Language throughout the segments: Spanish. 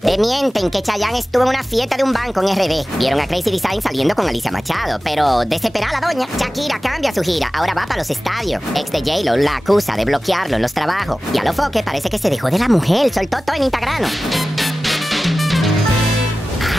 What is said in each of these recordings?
Te mienten que Chayanne estuvo en una fiesta de un banco en RD. Vieron a Crazy Design saliendo con Alicia Machado, pero desesperada la doña. Shakira cambia su gira, ahora va para los estadios. Ex de J-Lo la acusa de bloquearlo en los trabajos. Y a lo foque parece que se dejó de la mujer, soltó todo en Instagram.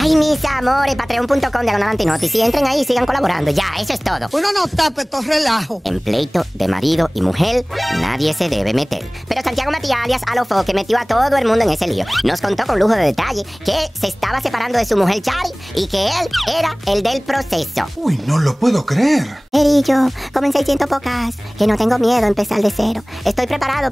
Ay, mis amores, patreon.com de Antinotis. Si entren ahí, sigan colaborando. Ya, eso es todo. Uno no tape estos relajo. En pleito de marido y mujer, nadie se debe meter. Pero Santiago Matías, alias Alofo, que metió a todo el mundo en ese lío, nos contó con lujo de detalle que se estaba separando de su mujer Chari y que él era el del proceso. Uy, no lo puedo creer. Erillo, como en 600 pocas, que no tengo miedo a empezar de cero. Estoy preparado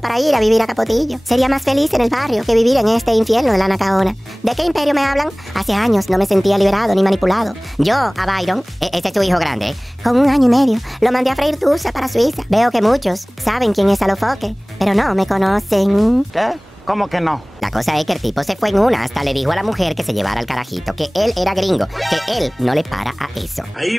para ir a vivir a Capotillo. Sería más feliz en el barrio que vivir en este infierno de la Nacaona. ¿De qué imperio me hablan? Hace años no me sentía liberado ni manipulado. Yo, a Byron, e- ese es tu hijo grande, ¿eh? con un año y medio, lo mandé a freír tusa para Suiza. Veo que muchos saben quién es Alofoque, pero no me conocen. ¿Qué? ¿Cómo que no? La cosa es que el tipo se fue en una, hasta le dijo a la mujer que se llevara al carajito, que él era gringo, que él no le para a eso. ¡Ay,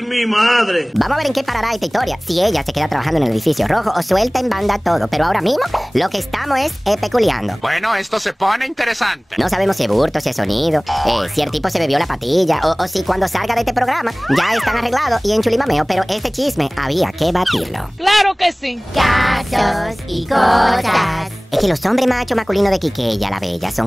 mi madre! Vamos a ver en qué parará esta historia, si ella se queda trabajando en el edificio rojo o suelta en banda todo, pero ahora mismo lo que estamos es especuleando. Bueno, esto se pone interesante. No sabemos si es burto, si es sonido, eh, si el tipo se bebió la patilla o, o si cuando salga de este programa ya están arreglados y en chulimameo, pero este chisme había que batirlo. Claro que sí. Casos y cosas. Es que los hombres machos masculinos de Quiqueya, la bella, son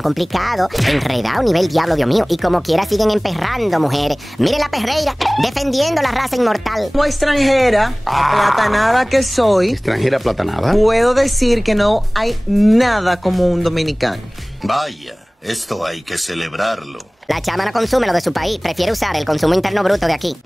complicados, enredados, nivel diablo, Dios mío, y como quiera siguen emperrando mujeres. Mire la perreira, defendiendo la raza inmortal. Como extranjera, aplatanada que soy, Extranjera platanada. puedo decir que no hay nada como un dominicano. Vaya, esto hay que celebrarlo. La chama no consume lo de su país, prefiere usar el consumo interno bruto de aquí.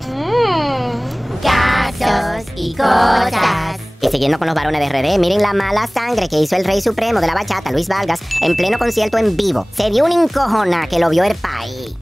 Casos y cosas. Siguiendo con los varones de RD, miren la mala sangre que hizo el rey supremo de la bachata, Luis Vargas, en pleno concierto en vivo. Se dio un encojona que lo vio el país.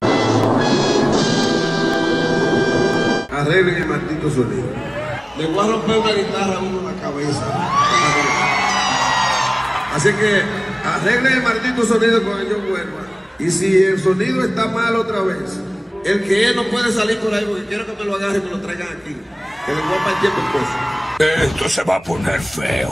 Arreglen el maldito sonido. Le voy a romper una guitarra a uno en la cabeza. Así que arreglen el maldito sonido cuando yo vuelva. Y si el sonido está mal otra vez, el que no puede salir por ahí porque quiero que me lo agarren y me lo traigan aquí. Que le voy a partir coso. Esto se va a poner feo.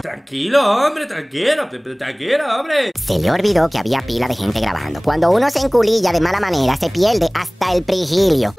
Tranquilo, hombre, tranquilo, tranquilo, hombre. Se le olvidó que había pila de gente grabando. Cuando uno se enculilla de mala manera, se pierde hasta el prigilio.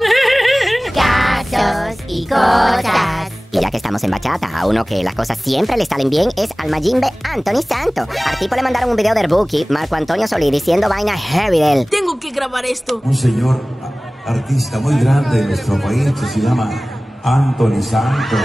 Casos y cosas. Y ya que estamos en bachata, a uno que las cosas siempre le salen bien es al Mayimbe Anthony Santo. Al tipo le mandaron un video del Buki, Marco Antonio Solí, diciendo vaina heavy de él. Tengo que grabar esto. Un señor artista muy grande de nuestro país que se llama Anthony Santos.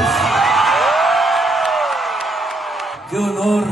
Qué honor,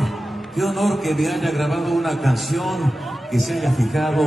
qué honor que me haya grabado una canción, que se haya fijado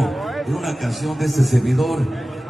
en una canción de este servidor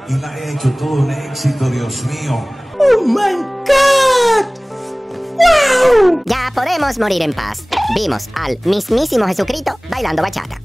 y la haya hecho todo un éxito, Dios mío. Oh my God. Wow. Ya podemos morir en paz. Vimos al mismísimo Jesucristo bailando bachata.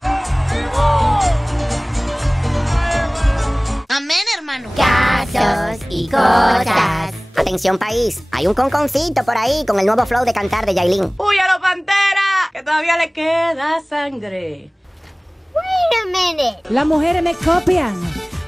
Amén, hermano. Casos y cosas. Atención país, hay un conconcito por ahí con el nuevo flow de cantar de Yailin. ¡Uy, a la pantera! Que todavía le queda sangre. Wait a minute. Las mujeres me copian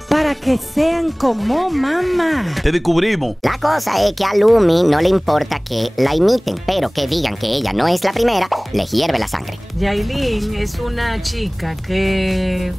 para que sean como mamá. Te descubrimos. La cosa es que a Lumi no le importa que la imiten, pero que digan que ella no es la primera, le hierve la sangre. Yailin es una chica que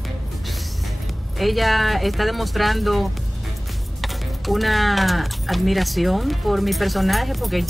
ella está demostrando una admiración por mi personaje porque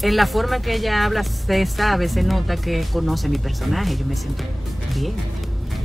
en la forma que ella habla se sabe, se nota que conoce mi personaje. Yo me siento bien.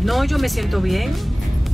No, yo me siento bien.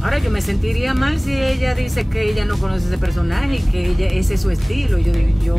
Ahora yo me sentiría mal si ella dice que ella no conoce ese personaje y que ella ese es su estilo. Yo digo, yo,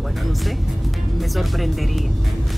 bueno, no sé, me sorprendería.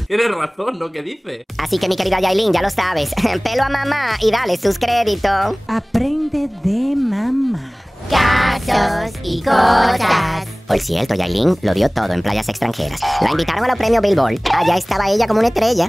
Tienes razón lo que dice. Así que mi querida Yailin, ya lo sabes, pelo a mamá y dale sus créditos. Aprende de mamá. Casos y cosas. Por cierto, Yailin lo dio todo en playas extranjeras. La invitaron a los premios Billboard. Allá estaba ella como una estrella.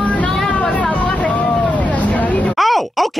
Oh, ok.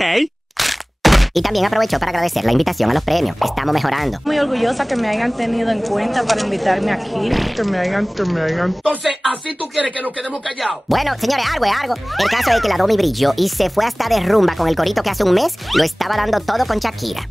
Y también aprovechó para agradecer la invitación a los premios. Estamos mejorando. Muy orgullosa que me hayan tenido en cuenta para invitarme aquí. Que me hagan, que me hagan. Entonces, así tú quieres que nos quedemos callados. Bueno, señores, algo es algo. El caso es que la Domi brilló y se fue hasta de rumba con el corito que hace un mes lo estaba dando todo con Shakira.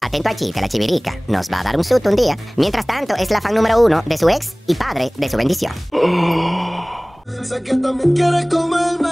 atento a chiste, la chivirica, nos va a dar un susto un día. Mientras tanto, es la fan número uno de su ex y padre de su bendición. Sé que también quieres comerme,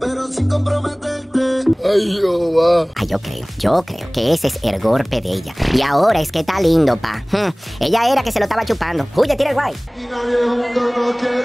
pero sin comprometerte. Ay, yo va. Ay, yo creo, yo creo que ese es el golpe de ella. Y ahora es que está lindo, pa. Hmm, Ella era que se lo estaba chupando. Huye, tira el guay. Y nadie junto no quiere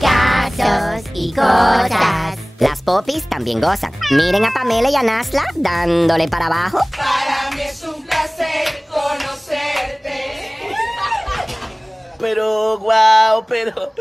Gatos y gotas. Las popis también gozan. Miren a Pamela y a Nasla dándole para abajo. Para mí es un placer conocerte. Pero, wow, pero...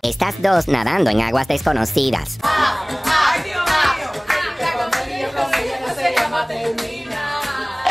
Estas dos nadando en aguas desconocidas.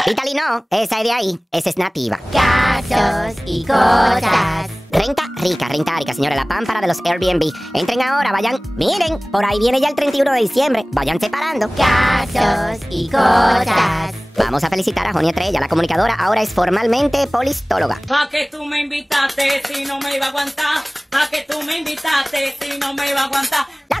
Italy no, esa es de ahí, esa es nativa. Gatos y gotas. Renta rica, renta rica, señora, la pámpara de los Airbnb. Entren ahora, vayan, miren, por ahí viene ya el 31 de diciembre, vayan separando. Gatos y gotas. Vamos a felicitar a Joni Estrella, la comunicadora ahora es formalmente polistóloga. Pa' que tú me invitaste si no me iba a aguantar. Pa' que tú me invitaste si no me iba a aguantar. La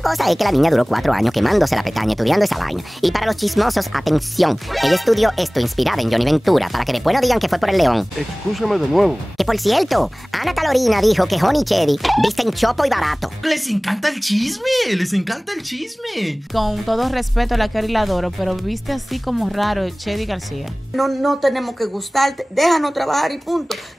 cosa es que la niña duró cuatro años quemándose la pestaña estudiando esa vaina. Y para los chismosos, atención, ella estudió esto inspirada en Johnny Ventura, para que después no digan que fue por el león. Escúchame de nuevo. Que por cierto, Ana Calorina dijo que Honey y Chedi visten chopo y barato. Les encanta el chisme, les encanta el chisme. Con todo respeto a la Cari la adoro, pero viste así como raro Chedi García. No, no tenemos que gustarte. Déjanos trabajar y punto.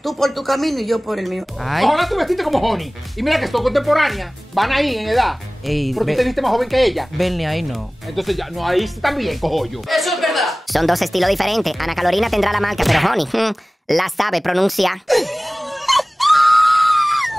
Tú por tu camino y yo por el mío. Ahora tú vestiste como Honey. Y mira que estoy contemporánea. Van ahí en edad. Ey, ve- te viste más joven que ella. Benny, ahí no. Entonces ya, no, ahí también cojo yo. Eso es verdad. Son dos estilos diferentes. Ana Calorina tendrá la marca, pero Honey hmm, la sabe pronunciar.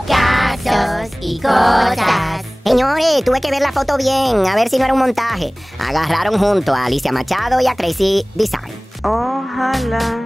Gatos y gotas. Señores, tuve que ver la foto bien, a ver si no era un montaje. Agarraron junto a Alicia Machado y a Crazy Design. Ojalá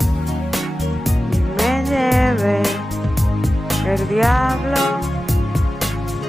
me lleve el diablo.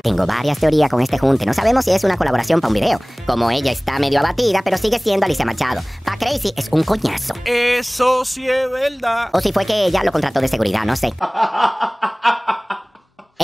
Tengo varias teorías con este junte. No sabemos si es una colaboración para un video. Como ella está medio abatida, pero sigue siendo Alicia Machado. Pa' Crazy es un coñazo. Eso sí es verdad. O si fue que ella lo contrató de seguridad, no sé.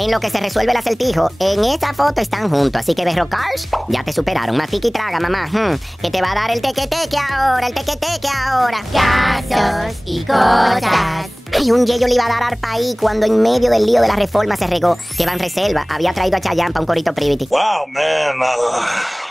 En lo que se resuelve el acertijo, en esa foto están juntos, así que Berro Cars ya te superaron. Matique y traga, mamá. hmm, que te va a dar el tequeteque ahora, el tequeteque ahora. Gatos y gotas. Ay, un yello le iba a dar al país cuando en medio del lío de la reforma se regó que Van Reserva había traído a Chayanne para un corito privity. Wow, man.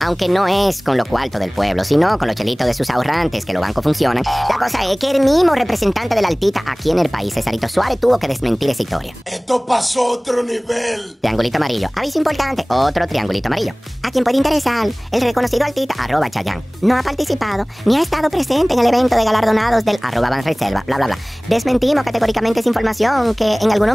Aunque no es con lo cuarto del pueblo, sino con los chelitos de sus ahorrantes que los bancos funcionan. La cosa es que el mismo representante de la altita aquí en el país, Cesarito Suárez, tuvo que desmentir esa historia. Esto pasó a otro nivel. Triangulito amarillo. Aviso importante, otro triangulito amarillo. A quien puede interesar, el reconocido altita arroba Chayán no ha participado ni ha estado presente en el evento de galardonados del arroba Banreserva, bla bla bla. Desmentimos categóricamente esa información que en algunos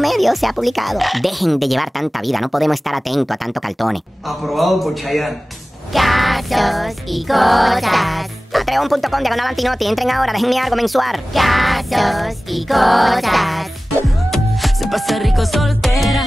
medios se ha publicado. Dejen de llevar tanta vida, no podemos estar atentos a tanto cartones. Aprobado por Chayanne. Gatos y gotas. Patreon.com diagonal antinotti, entren ahora, déjenme algo mensual. Gatos y gotas. Se pasa rico soltera.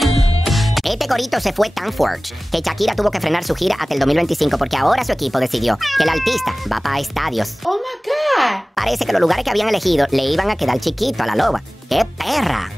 Este corito se fue tan fuerte que Shakira tuvo que frenar su gira hasta el 2025 porque ahora su equipo decidió que el artista va para estadios. Oh my god. Parece que los lugares que habían elegido le iban a quedar chiquito a la loba. ¡Qué perra!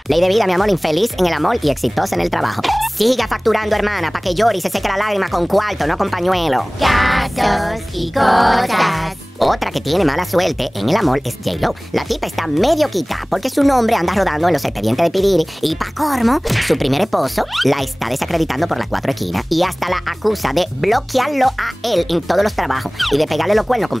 Ley de vida, mi amor, infeliz en el amor y exitosa en el trabajo. Siga facturando, hermana, para que llore y se seque la lágrima con cuarto, no con pañuelo. Gatos y gotas. Otra que tiene mala suerte en el amor es J-Lo. La tipa está medio quita porque su nombre anda rodando en los expedientes de Pidiri y pa' cormo, su primer esposo la está desacreditando por las cuatro esquinas y hasta la acusa de bloquearlo a él en todos los trabajos y de pegarle los cuernos con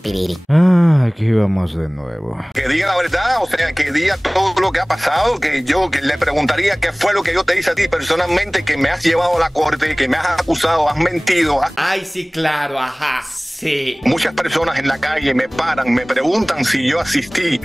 Pidiri. Ah, aquí vamos de nuevo. Que diga la verdad, o sea, que diga todo lo que ha pasado, que yo que le preguntaría qué fue lo que yo te hice a ti personalmente, que me has llevado a la corte, que me has acusado, has mentido. has- Ay, sí, claro, ajá, sí. Muchas personas en la calle me paran, me preguntan si yo asistí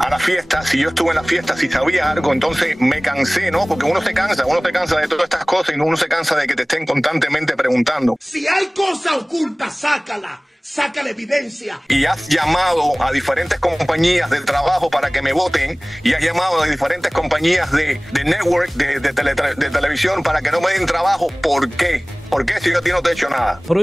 a la fiesta, si yo estuve en la fiesta, si sabía algo. Entonces me cansé, ¿no? Porque uno se cansa, uno se cansa de todas estas cosas y uno se cansa de que te estén constantemente preguntando. Si hay cosa oculta, sácala. Saca la evidencia. y has llamado a diferentes compañías de trabajo para que me voten y has llamado a diferentes compañías de, de network, de, de tele- de televisión para que no me den trabajo. ¿Por qué? ¿Por qué si yo a ti no te he hecho nada? Pero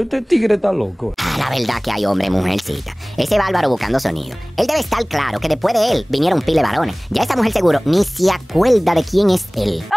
este tigre está loco. Ah, La verdad que hay hombre, mujercita. Ese bárbaro buscando sonido. Él debe estar claro que después de él vinieron pile varones. Ya esa mujer seguro ni se acuerda de quién es él.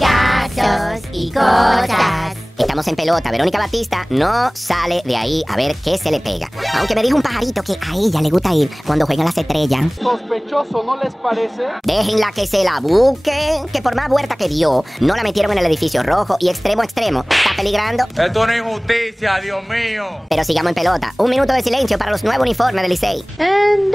Gatos y gotas. Estamos en pelota. Verónica Batista no sale de ahí a ver qué se le pega. Aunque me dijo un pajarito que a ella le gusta ir cuando juegan las estrellas. Sospechoso, ¿no les parece? Déjenla que se la busque. Que por más vuelta que dio, no la metieron en el edificio rojo y extremo a extremo. Está peligrando. Esto es una injusticia, Dios mío. Pero sigamos en pelota. Un minuto de silencio para los nuevos uniformes del Licey.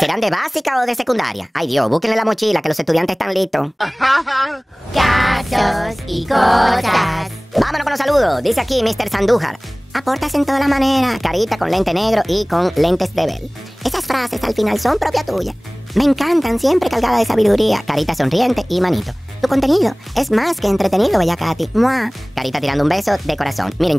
¿Serán de básica o de secundaria? Ay Dios, búsquenle la mochila que los estudiantes están listos. Casos y cosas. Vámonos con los saludos. Dice aquí Mr. Sandújar. Aportas en toda la manera. Carita con lente negro y con lentes de Bell. Esas frases al final son propia tuya. Me encantan, siempre cargada de sabiduría. Carita sonriente y manito. Tu contenido es más que entretenido, bella Katy. ¡Mua! Carita tirando un beso de corazón. Miren,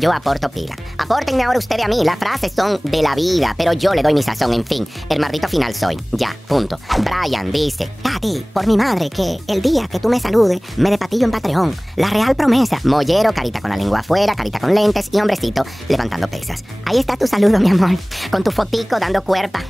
yo aporto pila. Apórtenme ahora ustedes a mí. Las frases son de la vida, pero yo le doy mi sazón. En fin, el maldito final soy. Ya, punto. Brian dice: Katy, por mi madre, que el día que tú me saludes, me de patillo en Patreon. La real promesa. Mollero, carita con la lengua afuera, carita con lentes y hombrecito levantando pesas. Ahí está tu saludo, mi amor. Con tu fotico dando cuerpa.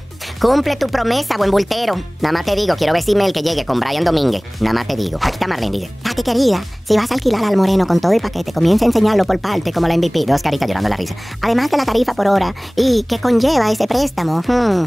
Cumple tu promesa, buen bultero. Nada más te digo, quiero ver si Mel que llegue con Brian Domínguez. Nada más te digo. Aquí está Marlene, dice. Katy, querida, si vas a alquilar al moreno con todo el paquete, comienza a enseñarlo por parte como la MVP. Dos caritas llorando la risa. Además de la tarifa por hora y que conlleva ese préstamo. Hmm.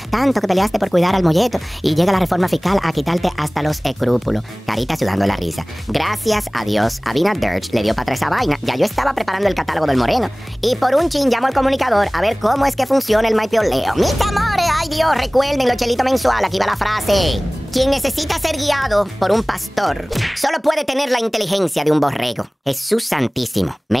Tanto que peleaste por cuidar al molleto y llega la reforma fiscal a quitarte hasta los escrúpulos. Carita sudando la risa. Gracias a Dios, a Vina Dirch le dio para esa vaina. Ya yo estaba preparando el catálogo del moreno. Y por un chin llamo al comunicador a ver cómo es que funciona el maipioleo. Mis amores, Dios, recuerden lo chelito mensual. Aquí va la frase. Quien necesita ser guiado por un pastor solo puede tener la inteligencia de un borrego. Jesús Santísimo, me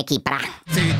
equipra. Si